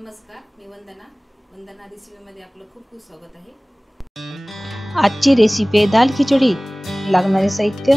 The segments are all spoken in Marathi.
नमस्कार मी वंदना. वंदना रेसिपीमध्ये आपलं खूप खूप स्वागत आहे. आजची रेसिपी आहे दाल खिचडी. लागणारे साहित्य.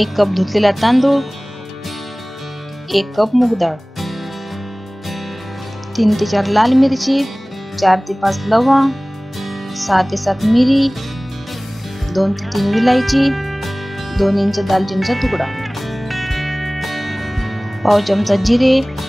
एक कप धुतलेला तांदूळ. एक कप मूग डाळ. तीन ते चार लाल मिरची. चार ते पाच लवंग. सहा ते सात मिरी. दोन ते तीन विलायची दोन इंच दालचिनीचा तुकडा. पाव चमचा जिरे.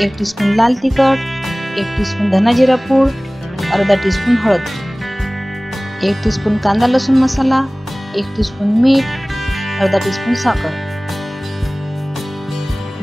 एक टीस्पून लाल तिखट एक टीस्पून धना जिरा पूड अर्धा टीस्पून हळद. एक टीस्पून कांदा लसूण मसाला एक टीस्पून मीठ अर्धा टीस्पून साखर.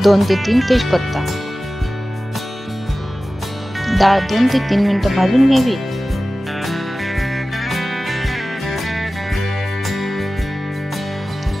दोन ते तीन तेजपत्ता. डाळ दोन ते तीन मिनिटं भाजून घ्यावी.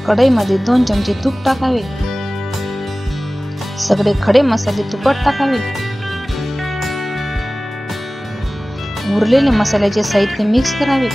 कढईमध्ये दोन चमचे तूप टाकावे. सगळे खडे मसाले तुपट टाकावे. उरलेले मसाल्याचे साहित्य मिक्स करावे.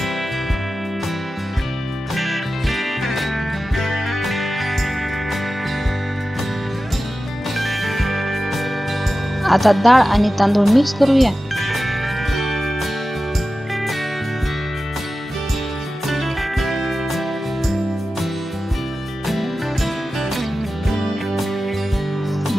आता डाळ आणि तांदूळ मिक्स करूया.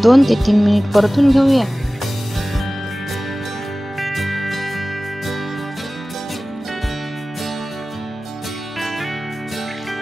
दोन ते तीन मिनिट परतून घेऊया.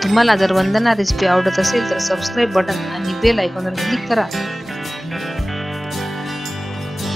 तुम्हाला जर वंदना रेसिपी आवडत असेल तर सबस्क्राईब बटन आणि बेल आयकॉनवर क्लिक करा.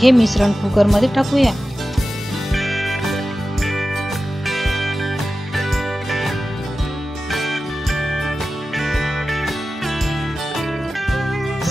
हे मिश्रण कुकरमध्ये टाकूया.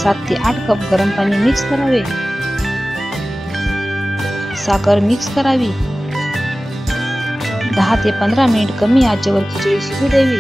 सात ते आठ कप गरम पाणी मिक्स करावे. साखर मिक्स करावी. दहा ते पंधरा मिनिट कमी आचेवर खिचडी शिजू द्यावी.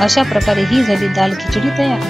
अशा प्रकारे ही झाली दाल खिचडी तयार.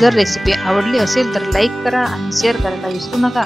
जर रेसिपी आवडली असेल तर लाईक करा आणि शेअर करायला विसरू नका.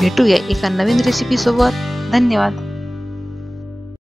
भेटूया एका नवीन रेसिपी सोबत. धन्यवाद.